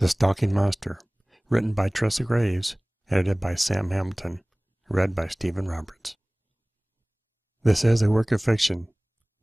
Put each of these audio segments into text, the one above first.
The Stalking Monster, written by Tressa Graves, edited by Sam Hamilton, read by Stephen Roberts. This is a work of fiction.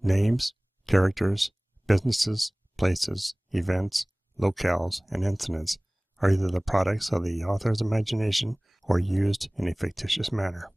Names, characters, businesses, places, events, locales, and incidents are either the products of the author's imagination or used in a fictitious manner.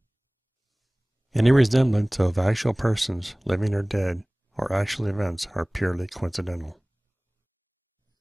Any resemblance of actual persons, living or dead, or actual events are purely coincidental.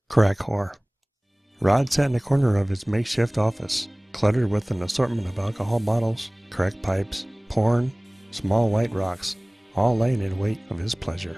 Crack whore. Rod sat in the corner of his makeshift office, cluttered with an assortment of alcohol bottles, crack pipes, porn, small white rocks, all laying in wait of his pleasure.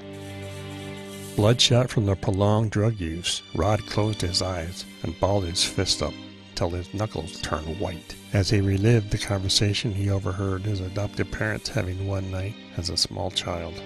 Bloodshot from the prolonged drug use, Rod closed his eyes and balled his fist up till his knuckles turned white as he relived the conversation he overheard his adoptive parents having one night as a small child.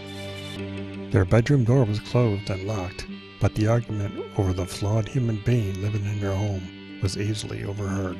Their bedroom door was closed and locked, but the argument over the flawed human being living in their home was easily overheard.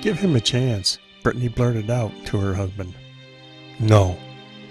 Give him a chance, Brittany blurted out to her husband. No,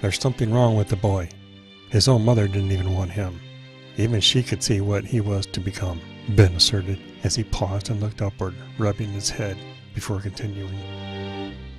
there's something wrong with the boy. His own mother didn't even want him. Even she could see what he was to become, Ben asserted as he paused and looked upward, rubbing his head before continuing.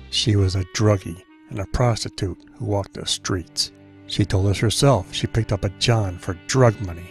She was a druggie and a prostitute who walked the streets. She told us herself she picked up a John for drug money.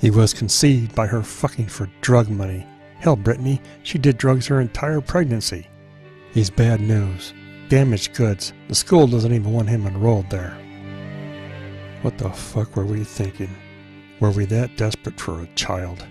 He was conceived by her fucking for drug money. Hell, Brittany, she did drugs her entire pregnancy. He's bad news. Damaged goods. The school doesn't even want him enrolled there. What the fuck were we thinking? Were we that desperate for a child?